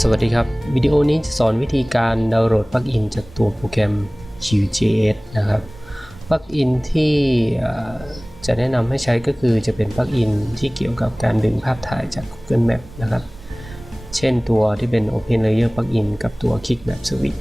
สวัสดีครับ วิดีโอนี้จะสอนวิธีการดาวน์โหลดปลั๊กอินจากตัวโปรแกรม QGIS นะครับปลั๊กอินที่จะแนะนำให้ใช้ก็คือจะเป็นปลั๊กอินที่เกี่ยวกับการดึงภาพถ่ายจาก Google Map นะครับ เช่นตัวที่เป็น Open Layer Plugin กับตัว Quick Map Service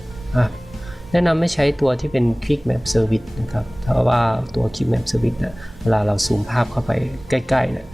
แนะนำให้ใช้ตัวที่เป็น Quick Map Service นะครับเพราะว่าตัว Quick Map Service นะเวลาเราซูมภาพเข้าไปใกล้ๆเนี่ย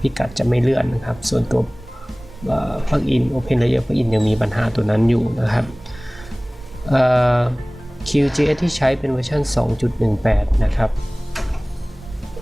พิกัดจะไม่เลื่อนนะครับ ส่วนตัว ลั๊กอิน Open Layer ปลั๊กอินยังมีปัญหาตัวนั้นอยู่นะครับ QGIS ที่ใช้เป็นเวอร์ชัน2.18 นะครับ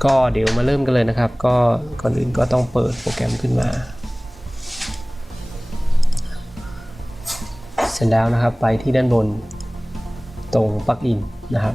ก็เดี๋ยวมาเริ่มกันเลยนะครับ ก็ก่อนอื่นก็ต้องเปิดโปรแกรมขึ้นมา เสร็จแล้วนะครับไปที่ด้านบนตรงปลั๊กอินนะครับ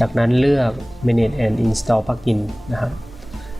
จากนั้นเลือก Manage and Install Plugin นะครับ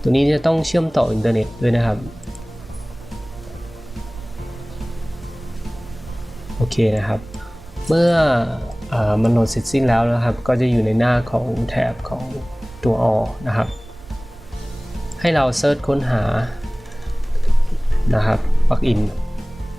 ตัวนี้จะต้องเชื่อมต่ออินเทอร์เน็ตด้วยนะครับ โอเคนะครับ เมื่ออมันโหลดเสร็จสิ้นแล้วนะครับ ก็จะอยู่ในหน้าของแถบของตัว all นะครับ ให้เราเซิร์ชค้นหานะครับปลักอิน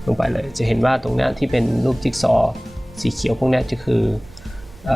ลงไปเลย จะเห็นว่าตรงนี้ที่เป็นรูปจิ๊กซอว์สีเขียวพวกนี้จะคืออ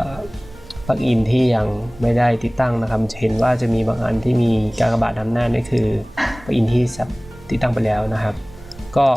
ปลั๊กอินที่ยังไม่ได้ติดตั้งนะครับจะเห็นว่าจะมีบางอันที่มีการกระบาดนำหน้านี่คือปลั๊กอินที่ติดตั้งไปแล้วนะครับ ก็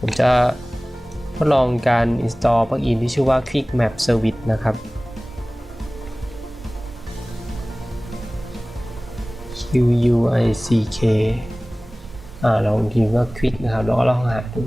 ผมจะทดลองการ install ปลั๊กอินที่ชื่อว่า Quick Map Service นะครับ Q U I C K อ่าลองพิมพ์ว่า Quick นะครับแล้วก็ลองหาดู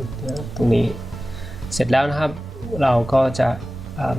ตรงนี้ เสร็จแล้วนะครับเราก็จะ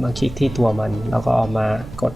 มาคลิกที่ตัวมัน แล้วก็เอามากด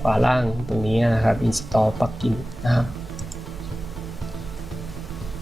ขวาล่างตรงนี้นะครับ install plugin นะครับ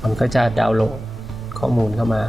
มันก็จะดาวน์โหลดข้อมูลเข้ามา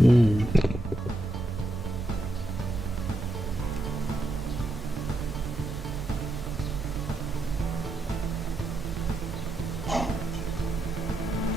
อืม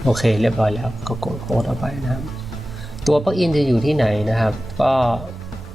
โอเค เรียบร้อยแล้วก็กดโค้ดเอาไปนะครับ ตัวปลั๊กอินจะอยู่ที่ไหนนะครับ ก็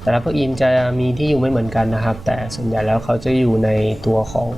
แต่ละปลั๊กอินจะมีที่อยู่ไม่เหมือนกันนะครับ แต่ส่วนใหญ่แล้วเขาจะอยู่ในตัวของ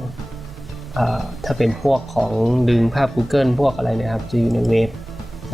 อถ้าเป็นพวกของดึงภาพ Google พวกอะไรนะครับจะอยู่ในเว็บ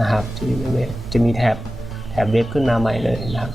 นะครับจะอยู่ในเว็บจะมีแท็บแท็บเว็บขึ้นมาใหม่เลยนะครับ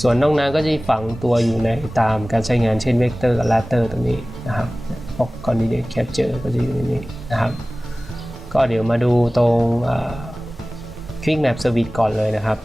ส่วนนอกนั้นก็จะฝังตัวอยู่ในตามการใช้งานเช่นเวกเตอร์กับลาเตอร์ตรงนี้นะครับพวก coordinate capture ก็จะอยู่ในนี้นะครับ ก็เดี๋ยวมาดูตรงอ่า Quick Map Service ก่อนเลยนะครับ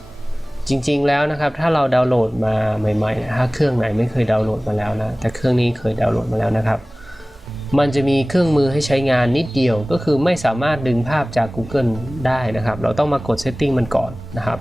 จริง ๆ แล้วนะครับ ถ้าเราดาวน์โหลดมาใหม่ๆนะถ้าเครื่องไหนไม่เคยดาวน์โหลดมาแล้วนะ แต่เครื่องนี้เคยดาวน์โหลดมาแล้วนะครับ มันจะมีเครื่องมือให้ใช้งานนิดเดียว ก็คือไม่สามารถดึงภาพจาก Google ได้นะครับ เราต้องมากด Setting มันก่อนนะครับ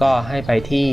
ก็ให้ไปที่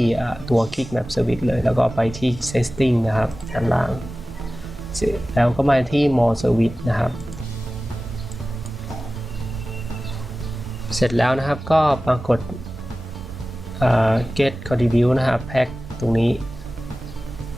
ตัว Quick Map Service เลย แล้วก็ไปที่ Setting นะครับด้านล่าง แล้วก็มาที่ More Service นะครับเสร็จแล้วนะครับก็ปรากฏ get contribute นะครับ pack ตรงนี้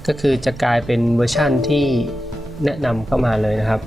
ก็คือจะกลายเป็นเวอร์ชั่นที่แนะนำเข้ามาเลยนะครับ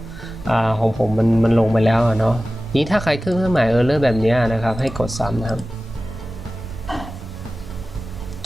อของผมมันมันลงไปแล้วเนาะนี้ถ้าใครเครื่องหม่เออเลอร์แบบนี้นะครับ ให้กดซ้ำนะครับ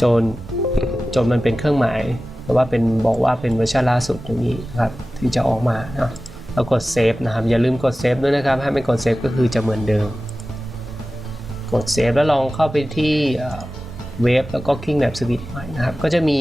จนจนมันเป็นเครื่องหมายหรือว่าเป็นบอกว่าเป็นเวอร์ชันล่าสุดตรงนี้นะครับถึงจะออกมาเนาะแล้วกดเซฟนะครับ อย่าลืมกดเซฟด้วยนะครับ ถ้าไม่กดเซฟก็คือจะเหมือนเดิม กดเซฟแล้วลองเข้าไปที่ เว็บแล้วก็ King Map Service ใหม่นะครับ ก็จะมี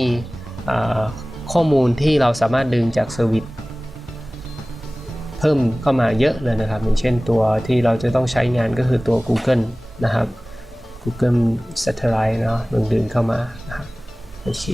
ข้อมูลที่เราสามารถดึงจากเซอร์วิสเพิ่มเข้ามาเยอะเลยนะครับ อย่างเช่นตัวที่เราจะต้องใช้งานก็คือตัว Google นะครับ Google Satellite เนาะดึงดึงเข้ามานะครับโอเค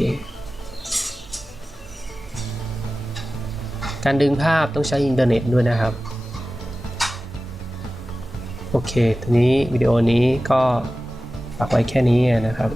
การดึงภาพต้องใช้อินเทอร์เน็ตด้วยนะครับ โอเคทีนี้วิดีโอนี้ก็ ฝากไว้แค่นี้นะครับ